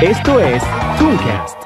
Esto es Tooncast.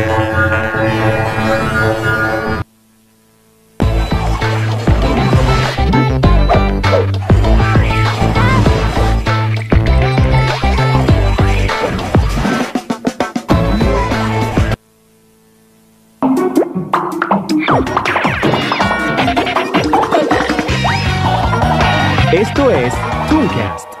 Esto es Tooncast.